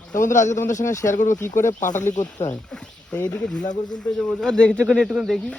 তো বন্ধুরা আজকে তোমাদের সঙ্গে শেয়ার করব কি করে পাটালি করতে হয় তো এইদিকে ঝুলাগুর কিন্তু এই যে বলতে দেখছ কিনা একটুখানি দেখি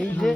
এই যে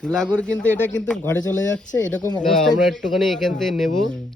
ঝুলাগুর কিন্তু এটা কিন্তু ঘরে চলে যাচ্ছে এরকম আমরা একটুখানি এখান থেকে নেব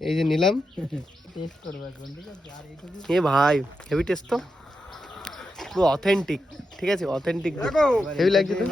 এই যে নিলাম টেস্ট করব এখন ঠিক আছে আর এ ভাই হেভি টেস্ট তো পুরো অথেন্টিক ঠিক আছে অথেন্টিক হেভি লাগছে তো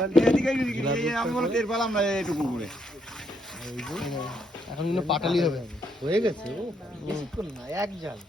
এখন কিন্তু পাটালি হবে। হয়ে গেছে ও বেশিক্ষণ না এক জাল।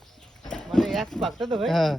মানে এক পাকটা তো ভাই হ্যাঁ।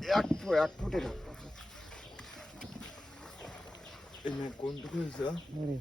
আরে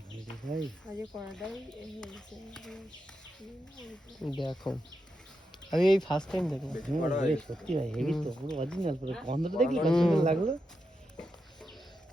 ভাই দেখো। আমি এই ফার্স্ট টাইম দেখলাম। সত্যি ভাই হেভি তো পুরো অরিজিনাল পুরো গন্ধটা দেখলি লাগল?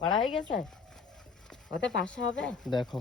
করা হয়ে গেছে? ওতে পাঁচশো হবে? দেখো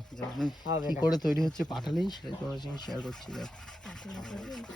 কি করে তৈরি হচ্ছে পাটালি সেটা তোমার সঙ্গে শেয়ার করছি দেখো।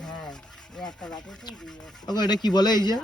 হ্যাঁ এটা কি বলে এই যে?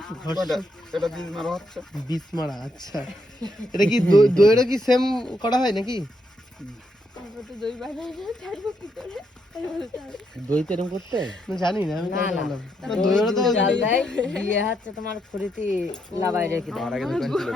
বিষ মারা আচ্ছা। এটা কি দইটা কি সেম করা হয় নাকি? দই তো এরকম করতে? জানি না আমি তো দিয়ে হচ্ছে তোমার ফুরিতি লাগাই রেখে দেয়।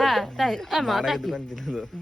হ্যাঁ তাই মা কি?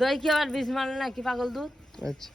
দই কি আবার বিষ মারল না কি পাগল দুধ? আচ্ছা।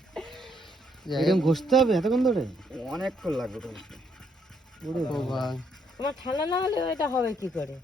এরকম ঘষতে হবে এতক্ষণ ধরে? ও ভাই। তোমার ঠান্ডা না হলে এটা হবে কি করে?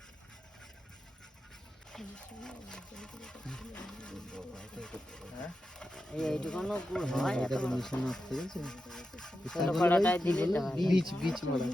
বীজ বীজ মারা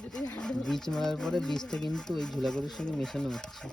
বীজ মারার পরে বীজটা কিন্তু ওই ঝুলাগুলোর সঙ্গে মেশানো হচ্ছে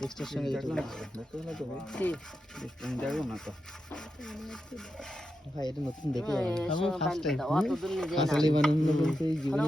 বীজটার সঙ্গে। ভাই এটা নতুন আমি time। দাও, অতদূর নিজেই না। পাটালি বানানো বলতে জীবনে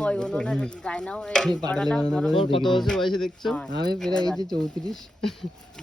কত বছর বয়সে দেখছ? আমি প্রায় এই যে চৌত্রিশ।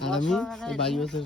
আর আমি এই বাইশ বছর।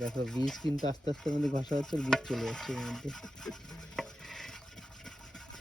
দেখো বীজ কিন্তু আস্তে আস্তে আমাদের ঘষা হচ্ছে বীজ চলে যাচ্ছে এর মধ্যে।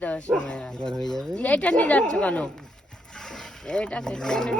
দেওয়ার এবার হয়ে যাবে। এইটা নিয়ে যাচ্ছ কেন? এইটা কেটে নে।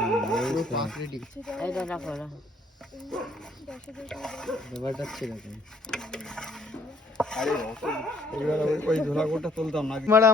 ব্যাপারটা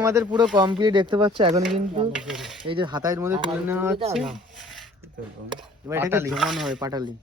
আমাদের পুরো কমপ্লিট দেখতে পাচ্ছ এখন কিন্তু এই যে হাতায়ের মধ্যে তুলে নেওয়া হচ্ছে। এবার এটাকে জমান হবে পাটালি।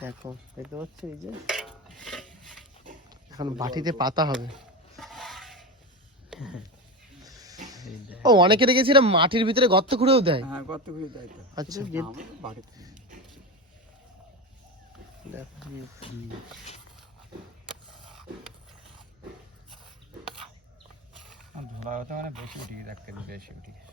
দেখো দেখতে পাচ্ছ এই যে? এখন বাটিতে পাতা হবে। ও অনেকে দেখেছি এটা মাটির ভিতরে গর্ত খুঁড়েও দেয়। আচ্ছা দেখো।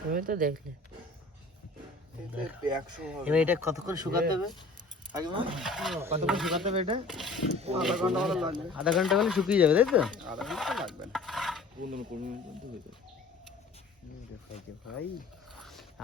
তুমি তো দেখলে। এবার এটা কতক্ষণ শুকাতে হবে? কতক্ষণ শুকাতে হবে এটা? আধা ঘণ্টা হলে শুকিয়ে যাবে তাই তো? দেখো এই যে ভাই।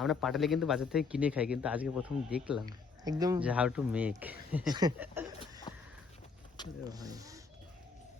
আমরা পাটালি কিন্তু বাজার থেকে কিনে খাই কিন্তু আজকে প্রথম দেখলাম। একদম। যে হাউ টু মেক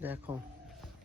দেখো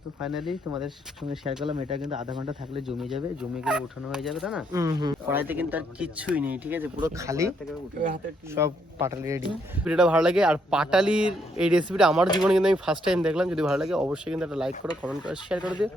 তো ফাইনালি তোমাদের সঙ্গে শেয়ার করলাম এটা কিন্তু আধা ঘণ্টা থাকলে জমে যাবে জমে গেলে ওঠানো হয়ে যাবে তাই না? হুম হুম। কড়াইতে কিন্তু আর কিচ্ছুই নেই ঠিক আছে? পুরো খালি খালি সব পাটালি রেডি ভিডিওটা ভালো লাগে আর পাটালির এই রেসিপিটা আমার জীবনে কিন্তু আমি ফার্স্ট টাইম দেখলাম যদি ভালো লাগে অবশ্যই কিন্তু একটা লাইক করো কমেন্ট করো শেয়ার করে দিও।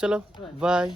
চলো বাই